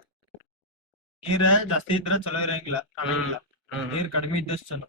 ನೀರ ಜಾಸ್ತಿ ಇದ್ರೆ ಚಲೋ ಇರಂಗಿಲ್ಲ ನೀರ್ ಕಡಿಮೆ ಇದ್ದಷ್ಟು ಚಲೋ.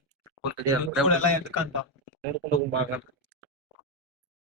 ಎಲ್ಲ ಎದ್ಕಂತ ನೋಡ್ಕೊಂಡು ಹೋಗುಂಬ ಹಾಗಾದ್ರೆ.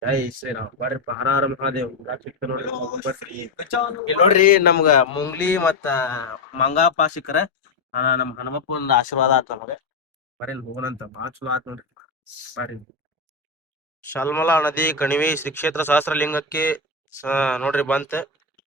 ಜೈ ಶ್ರೀರಾಮ್ ಬರ್ರಿ ಹರ ಹರ ಮಹಾದೇವ್. ಇಲ್ಲಿ ನೋಡ್ರಿ ನಮ್ಗ ಮುಂಗ್ಲಿ ಮತ್ತ ಮಂಗಾಪ ಸಿಕ್ಕರ ನಮ್ ಹನುಮಪ್ಪನ ಆಶೀರ್ವಾದ ಆತ ನಮಗ. ಬರ್ರಿ ಇಲ್ಲಿ ಹೋಗೋಣಂತ ಬಾಳ ಚಲೋ ಆತ್ ನೋಡ್ರಿ. ಬರ್ರಿ ಶಲ್ಮಲಾ ನದಿ ಕಣಿವೆ ಶ್ರೀ ಕ್ಷೇತ್ರ ಸಹಸ್ರಲಿಂಗಕ್ಕೆ ನೋಡ್ರಿ ಬಂತ.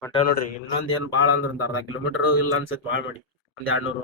ಮಟ್ಟ ನೋಡ್ರಿ ಇನ್ನೊಂದ್ ಏನ್ ಬಾಳ ಅಂದ್ರ ಒಂದ್ ಅರ್ಧ ಕಿಲೋಮೀಟರ್ ಇಲ್ಲ ಅನ್ಸತ್ ಬಾಳ್ ಮಾಡಿ ಒಂದ್ ಎರಡ್ನೂರು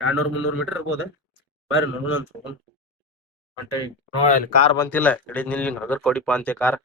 ಎರಡ್ನೂರ್ ಮುನ್ನೂರ್ ಮೀಟರ್ ಇರ್ಬೋದ ಬರ್ರಿ ನೋಡೋಣಂತ ಹೊಂಟೆ ನೋಡಿ ಕಾರ್ ಬಂತಿಲ್ಲ. ಇಡೀ ನಿಲ್ಲಿ ಹಗರ್ ಕೊಡಿಪ ಅಂತೆ ಕಾರ್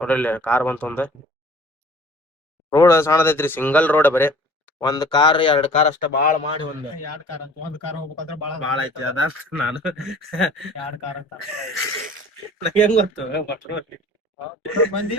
ನೋಡ್ರಿ ಕಾರ್ ಬಂತು ಒಂದ್ ರೋಡ್ ಸಣ್ಣದೈತ್ರಿ ಸಿಂಗಲ್ ರೋಡ್ ಬರೇ. ಒಂದ್ ಕಾರ್ ಎರಡ್ ಕಾರ್ ಅಷ್ಟ ಬಾಳ ಮಾಡಿ ಒಂದ್. ಎರಡ್ ಕಾರ್ ಅಂತ ಒಂದ್ ಕಾರ್ ಹೋಗ್ಬೇಕಂದ್ರ ಬಾಳ ಬಾಳ ಐತಿ ಅದ ನಾನು. ಎರಡ್ ಕಾರ್ ಅಂತ. ಹೆಂಗ್ ಗೊತ್ತು? ಭಟ್ರು. ಬಂದಿ.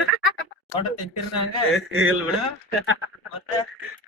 ಇಲ್ಲ ಬಿಡು.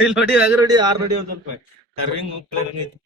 ಇಲ್ಲಿ ನೋಡಿ ನೋಡಿ ಆರ್ ನೋಡಿ ಒಂದ್ ಸ್ವಲ್ಪ. ಕರ್ವಿಂಗ್ ಕ್ಲಿಯರಿಂಗ್ ಐತಿ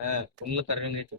ಹಾ ಫುಲ್ ಕರ್ವಿಂಗ್ ಐತಿ.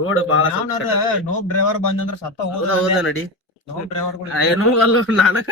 ರೋಡ್ ಬಾಳ ಯಾವನಾರ ನೋ ಡ್ರೈವರ್ ಬಂದಂದ್ರ ಸತ್ತ ಹೋದ ಹೌದಾ ನಡಿ. ನೋ ಡ್ರೈವರ್ ಏನೂ ಅಲ್ಲ ನನಗ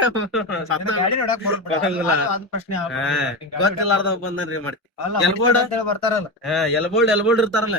ಸತ್ತ ಗಾಡಿ ನೋಡಕ್ ಬರಂಗಿಲ್ಲ. ಅದು ಪ್ರಶ್ನೆ ಹಾ, ಗೊತ್ತಿಲ್ಲಾರ್ದ ಬಂದನ್ರಿ ಮಾಡ್ತಿ. ಎಲ್ಬೋರ್ಡ್? ಅಂತ ಹೇಳಿ ಬರ್ತಾರಲ್ಲ. ಎಲ್ಬೋರ್ಡ್ ಎಲ್ಬೋರ್ಡ್ ಎಲ್ಬೋಲ್ಡ್ ಇರ್ತಾರಲ್ಲ.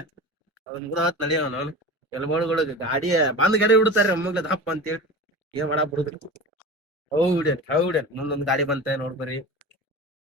ಅದನ್ನ ಮುಗ್ದಾತ್ ನಡಿ ನಾನು ಎಲ್ಬೋರ್ಡ್ಗಳು ಗಾಡಿ ಬಂದ್ ಗಾಡಿ ಬಿಡ್ತಾರ ಮುಗ್ಲ ದಪ್ಪ ಅಂತೇಳಿ. ಏನ್ ಮಾಡಕ್ ಬಿಡುದ್ರಿ ಹೌಡೇನ್ ಹೌದೇನ್ ಮುಂದೊಂದ್ ಗಾಡಿ ಬಂತ ನೋಡ್ಬರಿ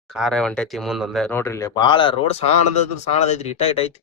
ಕಾರ ಹೊಂಟೈತಿ ಮುಂದೊಂದ ನೋಡ್ರಿ ಇಲ್ಲಿ ಬಾಳ ರೋಡ್ ಸಾಣದ ಸಾಣದೈತ್ರಿ ಇಟ ಇಟ ಐತಿ.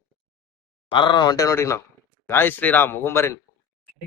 ಬರ ಹೊಂಟೆ ನೋಡ್ರಿ ನಾವು. ಜೈ ಶ್ರೀರಾಮ್ ಮುಗುಂಬರಿನ್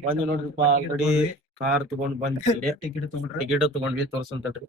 ಬಂದು ನೋಡ್ರಿಪ್ಪ ಆಲ್ರೆಡಿ. ಕಾರ್ ತಗೊಂಡ್ ಬಂದ್ವಿ. ಟಿಕೆಟ್ ತಗೊಂಡ್ರಿ? ಟಿಕೆಟ್ ತಗೊಂಡ್ವಿ ತೋರ್ಸಂತಲ್ರಿ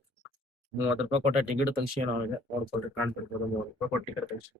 ಮೂವತ್ತು ರೂಪಾಯಿ ಕೊಟ್ಟ ಟಿಕೆಟ್ ತೆಗ್ಸಿ ನಾವೀಗ ನೋಡ್ಕೊಳ್ರಿ ಕಾಣ್ತಿರ್ಬೋದು ಮೂವತ್ತು ರೂಪಾಯಿ ಕೊಟ್ಟು ಟಿಕೆಟ್ ತೆಗ್ಸಿ.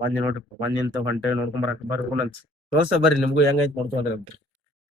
ಬಂದಿ ನೋಡ್ರಿ ಬಂದಿಂತ ಹೊಂಟೆ ನೋಡ್ಕೊಂಡ್ ಬರಕ್ ಬರ್ಕೊಂಡ್ ತೋರ್ಸ ಬರ್ರಿ ನಿಮ್ಗೂ ಹೆಂಗೈತ್ ನೋಡ್ಕೊಂಡ್ರಿ ಅಂತ.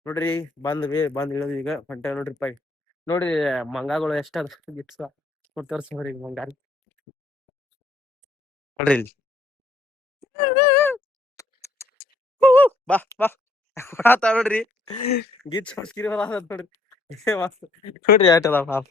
ನೋಡ್ರಿ ಬಂದ್ವಿ ಬಂದ್ ಇಳಿದ್ವಿ ಈಗ ಹೊಂಟೆ ನೋಡ್ರಿ ಪೈ ನೋಡ್ರಿ ಮಂಗಾಗಳು ಎಷ್ಟ ಅದ? ಗಿಟ್ಸ ತೋರ್ಸ ಬರ್ರಿ ಈಗ ನೋಡ್ರಿ ಇಲ್ಲಿ. ಬಾ ಬಾ. ಬರಾತಾವ್ ನೋಡ್ರಿ. ಗಿಚ್ ಹೊಡ್ಸ್ಕಿರಿ ಬರಾತ ನೋಡ್ರಿ. ನೋಡ್ರಿ ಆಟ ಅದಾವ ಪಾಪ.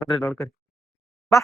ನೋಡ್ರಿ, ನೋಡ್ಕೊರಿ. ಬಾ.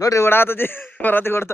ನೋಡ್ರಿ ಓಡಾತತಿ ಬರತಿ ಕೊಡ್ತ.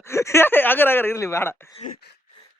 ಅಗರ್ ಅಗರ್ ಇರ್ಲಿ ಬೇಡ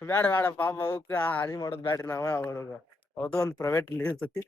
ಬೇಡ ಬೇಡ ಪಾಪ ಅವಕ್ಕ ಹಾನಿ ಮಾಡೋದ್ ಬ್ಯಾಡ್ರಿ ನಾವ. ಅವ್ರಿಗೆ ಅದು ಒಂದ್ ಪ್ರೈವೇಟ್ ಇರ್ತೈತಿ.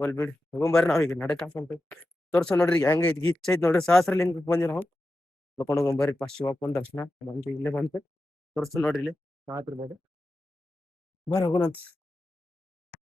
ಒಲ್ ಬಿಡಿ. ಹೋಗೊಂಬರ್ರಿ ನಾವ್ ಈಗ ನಡಕ್ ಹಾಕೊಂತ ತೋರ್ಸ ನೋಡ್ರಿ ಹೆಂಗೈತಿ ಗಿಚ್ ಐತಿ ನೋಡ್ರಿ ಸಹಸ್ರಲಿಂಗಕ್ಕೆ ಬಂದಿ ನಾವು ನೋಡ್ಕೊಂಡು ಹೋಗೊಂಬರ್ರಿ ಫಸ್ಟ್ ಶಿವಪ್ಪನ ದರ್ಶನ ಬಂತು ಇಲ್ಲೇ ಬಂತು ತೋರ್ಸ ನೋಡ್ರಿ ಇಲ್ಲಿ. ಮಾತಿರ್ಬೋದು ಬರ್ರಿ ಹೋಗೋಣಂತ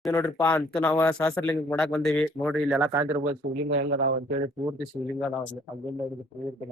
ಇದು ನೋಡ್ರಿಪ್ಪ ಅಂತ ನಾವ ಸಹಸ್ರಲಿಂಗ ಮಾಡಕ್ ಬಂದೇವಿ? ನೋಡ್ರಿ ಇಲ್ಲೆಲ್ಲಾ ಕಾಣ್ತಿರ್ಬೋದು. ಶಿವಲಿಂಗ ಹೆಂಗ ಅದಾವ ಅಂತೇಳಿ ಪೂರ್ತಿ ಶಿವಲಿಂಗ ಅದಾವ ಅಲ್ಲಿ. ಅಲ್ಲಿಂದ ಹಿಡಿದು ಪೂರ್ತಿ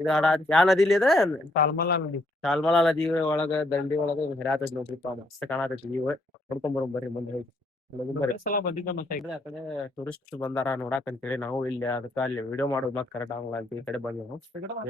ಇದು ಅಡ ಯಾ ನದಿಲಿ ಅದ? ತಾಲ್ಮಲ ನದಿ. ತಾಲ್ಮಲಾ ನದಿ ಒಳಗ ದಂಡಿ ಒಳಗ ಹೆರಾತೈತಿ ನೋಡ್ರಿಪ್ಪ ಮಸ್ತ್ ಕಾಣತೈತಿ ನೀವು ನೋಡ್ಕೊಂಡ್ ಬರೋಣ ಬರ್ರಿ ಮುಂದೆ ಹೋಗಿ. ಸಲ ಬಂದಿದ್ದ ಮತ್ತೆ. ಆ ಕಡೆ ಟೂರಿಸ್ಟ್ ಬಂದಾರ ನೋಡಾಕ್ ಅಂತೇಳಿ ನಾವು ಇಲ್ಲಿ ಅದಕ್ಕ ಅಲ್ಲಿ ವಿಡಿಯೋ ಮಾಡೋದು ಮತ್ತೆ ಕರೆಕ್ಟ್ ಆಗಲ್ಲ ಅಂತ ಈ ಕಡೆ ಬಂದೆವು.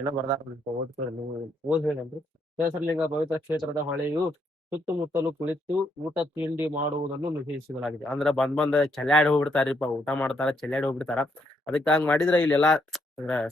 ಏನೋ ಬರ್ದಾರ ಓದ್ತಾರೆ ನೀವು ಓದ್ಬೇಕಂದ್ರೆ ಕೇಸರಲಿಂಗ ಪವಿತ್ರ ಕ್ಷೇತ್ರದ ಹೊಳೆಯು ಸುತ್ತಮುತ್ತಲು ಕುಳಿತು ಊಟ ತಿಂಡಿ ಮಾಡುವುದನ್ನು ನಿಷೇಧಿಸಲಾಗಿದೆ ಅಂದ್ರೆ ಬಂದ್ ಬಂದ ಚಲ್ಯಾಡಿ ಹೋಗ್ಬಿಡ್ತಾರಿಪ್ಪ ಊಟ ಮಾಡ್ತಾರ ಚಲ್ಯಾಡಿ ಹೋಗ್ಬಿಡ್ತಾರ. ಅದಕ್ಕೆ ಹಂಗ್ ಮಾಡಿದ್ರೆ ಇಲ್ಲೆಲ್ಲ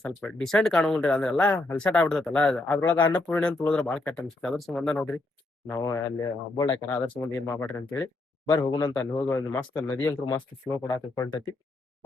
ಸ್ವಲ್ಪ ಡಿಸೆಂಟ್ ಕಾಣೋಲ್ರಿ ಅಂದ್ರೆ ಎಲ್ಲಾ ಹಲ್ಸಟ್ ಆಗ್ಬಿಡ್ತೈತಲ್ಲ. ಅದ್ರೊಳಗ ಅನ್ನಪೂರ್ಣಿ ಅಂತ ಉಳಿದ್ರೆ ಭಾಳ ಕೆಟ್ಟ ಅನ್ಸುತ್ತೆ. ಅದ್ರ ಸಂಬಂಧ ನೋಡ್ರಿ. ನಾವು ಅಲ್ಲಿ ಹಬ್ಬಳ್ಳಾಕರ ಅದ್ರ ಸಂಬಂಧ ಏನ್ ಮಾಡ್ಬೇಡ್ರಿ ಅಂತೇಳಿ. ಬರ್ರಿ ಹೋಗೋಣ ಅಂತ ಅಲ್ಲಿ ಹೋಗಿ ಅಲ್ಲಿ ಮಸ್ತ್ ನದಿ ಅಂಕರು ಮಸ್ತ್ ಫ್ಲೋ ಕೊಡಾಕ ಹೊಂಟೈತಿ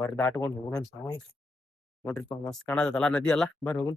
ಬರ್ರಿ ದಾಟ್ಕೊಂಡು ನಾವೇ. ನೋಡ್ರಿಪ್ಪ ಮಸ್ತ್ ಕಾಣದಲ್ಲ ನದಿ ಅಲ್ಲ ಬರ್ರಿ ಹೋಗೋಣ.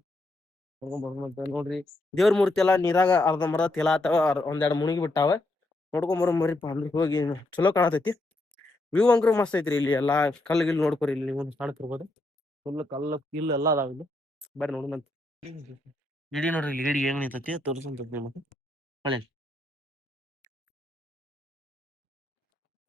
ಅಂತ ನೋಡ್ರಿ. ದೇವ್ರ ಮೂರ್ತಿ ಎಲ್ಲ ನೀರಾಗ ಅರ್ಧಂಬರ್ಧ ತೆಲಾತಾವ ಅರ್- ಒಂದೆರಡು ಮುಳುಗಿ ಬಿಟ್ಟಾವ. ನೋಡ್ಕೊಂಡ್ ಬರೋ ಮರಿಪ್ಪ ಅಂದ್ರೆ ಹೋಗಿ ಚಲೋ ಕಾಣತೈತಿ. ವ್ಯೂ ಅಂಕ್ರು ಮಸ್ತ್ ಐತ್ರಿ ಇಲ್ಲಿ ಎಲ್ಲಾ ಕಲ್ಲು ಗಿಲ್ ನೋಡ್ಕೊರಿ ಇಲ್ಲಿ ನೀವು ಕಾಣ್ತಿರ್ಬೋದು ಫುಲ್ ಕಲ್ಲು ಕಿಲ್ ಎಲ್ಲ ಅದಾವ ಇಲ್ಲಿ. ಬರ್ರಿ ನೋಡೋಣ ಅಂತ. ಇಡಿ ನೋಡ್ರಿ ಇಲ್ಲಿ ಹೆಂಗ್ ನಿಂತೈತಿ ತೋರಿಸಂತ ನಿಮಗೆ. ಹೊಳೆ.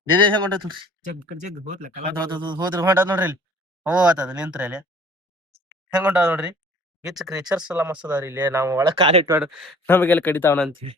ದೇದೇ ಹೆಂಗ್ ಹೊಂಟತ್ ನೋಡ್ರಿ? ಜಗ್ ಜಗ್ ಹೋದ್ಲ ಹೌದ್ ಹೌದ್ ಹೌದ್ ಹೋದ್ರಿ ಹೊಂಟದ ನೋಡ್ರಿ ಇಲ್ಲಿ. ಹೋ ಆತದ ನಿಂತ್ರ ಇಲ್ಲಿ. ಹೆಂಗ್ ಹೊಂಟದ ನೋಡ್ರಿ? ಹೆಚ್ಚ ಕ್ರೇಚರ್ಸ್ ಎಲ್ಲ ಮಸ್ತ್ ಅದಾವ್ರಿ ಇಲ್ಲಿ. ನಾವು ಒಳಗ್ ಕಾಲಿಟ್ಟು ಇಟ್ಟು ನಮಗೆಲ್ಲ ಕಡಿತಾವನ ಅಂತೀವಿ.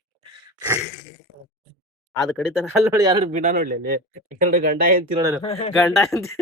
ಅದ್ ಕಡಿತಾನ ಅಲ್ಲಿ ನೋಡಿ ಎರಡು ಬಿನ ನೋಡ್ಲಿ ಅಲ್ಲಿ. ಎರಡು ಗಂಡ ಎಂತಿ ನೋಡ್ರಿ. ಗಂಡ ಎಂತಿ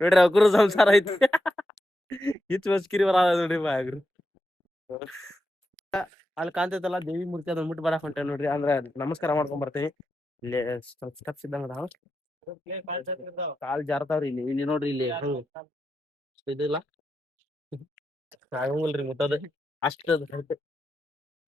ನೋಡ್ರಿ ಅಗ್ರು ಸಂಸಾರ ಐತಿ. ಹೆಚ್ಚು ಬಸ್ಕಿರಿ ಬರ ನೋಡ್ರಿ ಬಾಗ್ರು ಅಲ್ಲಿ ಕಾಂತೈತಲ್ಲ ದೇವಿ ಮೂರ್ತಿ ಅದನ್ನ ಮುಟ್ಟು ಬರಕ್ ಹೊಂಟೇವ್ ನೋಡ್ರಿ. ಅಂದ್ರ ನಮಸ್ಕಾರ ಮಾಡ್ಕೊಂಡ್ ಬರ್ತೀನಿ. ಇಲ್ಲಿ ಸ್ವಲ್ಪ ಸ್ಟೆಪ್ಸ್ ಇದ್ದಂಗ ಅದಾವ. ಕಾಲ್ ಜಾರತಾವ್ರಿ ಇಲ್ಲಿ ಇಲ್ಲಿ ನೋಡ್ರಿ ಇಲ್ಲಿ. ಹ್ಮ್. ಇದಿಲ್ಲ ಆಗಂಗಿಲ್ರಿ ಮುಟ್ಟದ. ಅಷ್ಟ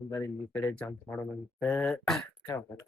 ಬರೀ ಇಲ್ಲಿ ಈ ಕಡೆ ಜಂಪ್ ಮಾಡೋಣ ಅಂತ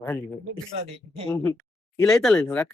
ಬಂದ್ವಿ. ಇಲ್ಲಿ ಐತಲ್ಲ ಇಲ್ಲಿ ಹೋಗಾಕ?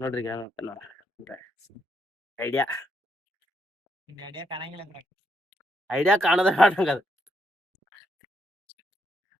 ನೋಡ್ರಿ ಐಡಿಯಾ. ಐಡಿಯಾ ಕಾಣದ ಹಾಡಂಗ ಅದು.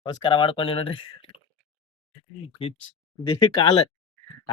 ನಮಸ್ಕಾರ ಮಾಡ್ಕೊಂಡಿ ನೋಡ್ರಿ. ಕಾಲ.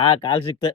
ಆ ಕಾಲ್ ಸಿಕ್ತ.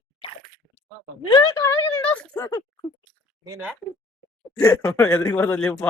ಎದ್ರಿಗೆ ಬರ್ತದ್ಲಿಪ್ಪ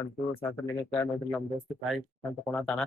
ಅಂತೂ ಶಾಸ್ತ್ರಲಿಂಗಕ್ಕ ನೋಡ್ರಿ ನಮ್ ದೋಸ್ತ ಕಾಯಿ ಅಂತ ಕೊಣತಾನ.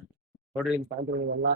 ನೋಡ್ರಿ ಇಲ್ಲಿ ಕಾಣ್ತಿರೋ ಎಲ್ಲ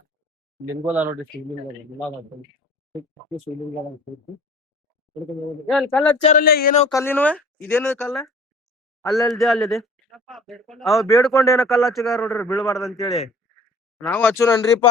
ಲಿಂಗೋದ ನೋಡ್ರಿ ಶಿವಲಿಂಗ ಎಲ್ಲ ಶಿವಲಿಂಗ ಅಲ್ಲಿ ಹಚ್ಚಾರಲ್ಲೇ ಏನೋ ಕಲ್ಲಿನವ? ಇದೇನು ಕಲ್ಲ? ಅಲ್ಲಲ್ದೆ ಅಲ್ಲಿದೆ ಅವ್ ಬೇಡ್ಕೊಂಡ್ ಏನ ಕಲ್ಲು ಹಚ್ಚಿಗಾರ ನೋಡ್ರಿ ಬೀಳ್ಬಾರ್ದು ಅಂತೇಳಿ. ನಾವು ಹಚ್ಚುನನ್ರಿಪ್ಪ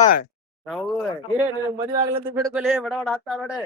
ನಾವು ಏ ನಿನಗ್ ಮದ್ವೆ ಆಗ್ಲಂತ ಬಿಡ್ಕೊಲಿ ಬಡ ಬಡ ಹತ್ತಾ ನೋಡೆ.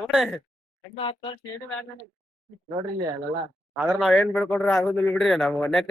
ನೋಡೆ. ನೋಡ್ರಿ ಅಲ್ಲೆಲ್ಲ. ಆದ್ರ ನಾವ್ ಏನ್ ಬಿಡ್ಕೊಂಡ್ರಿ ಆಗೋದಿಲ್ಲ ಬಿಡ್ರಿ ನಾವ್ ಮನ್ಯಾಕ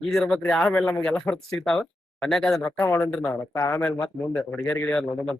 ಈಜಿರ್ಬೇಕ್ರಿ ಆಮೇಲೆ ನಮ್ಗೆಲ್ಲ ಹೊರತು ಸಿಗ್ತಾವ. ಮನ್ಯಾಗ ಅದನ್ನ ರೊಕ್ಕ ಮಾಡೋಣ್ರಿ ನಾವ್ ರೊಕ್ಕ ಆಮೇಲೆ ಮತ್ ಮುಂದೆ ಹುಡುಗಿಯರಿಗೆ ನೋಡೋಣ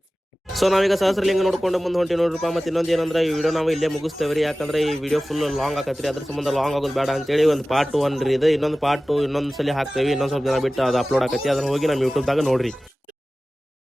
ಸೊ ನಾವೀಗ ಸಹಸ್ರಲಿಂಗ ನೋಡ್ಕೊಂಡು ಮುಂದೆ ಹೊಂಟಿ ನೋಡ್ರಪ್ಪ ಮತ್ತೆ ಇನ್ನೊಂದು ಏನಂದ್ರೆ ಈ ವಿಡಿಯೋ ನಾವು ಇಲ್ಲೇ ಮುಗಿಸ್ತೇವ್ರಿ ಯಾಕಂದ್ರೆ ಈ ವಿಡಿಯೋ ಫುಲ್ ಲಾಂಗ್ ಆಕತ್ರಿ. ಅದ್ರ ಸಂಬಂಧ ಲಾಂಗ್ ಆಗೋದು ಬೇಡ ಅಂತೇಳಿ ಒಂದು ಪಾರ್ಟ್ ಒನ್ ರೀ ಇದು. ಇನ್ನೊಂದು ಪಾರ್ಟ್ ಇನ್ನೊಂದು ಸಲ ಹಾಕ್ತೇವೆ. ಇನ್ನೊಂದು ಸ್ವಲ್ಪ ಜನ ಬಿಟ್ಟು ಅದು ಅಪ್ಲೋಡ್ ಆಕತಿ ಅದನ್ನ ಹೋಗಿ ನಮ್ಮ ಯೂಟ್ಯೂಬ್ದಾಗ ನೋಡ್ರಿ.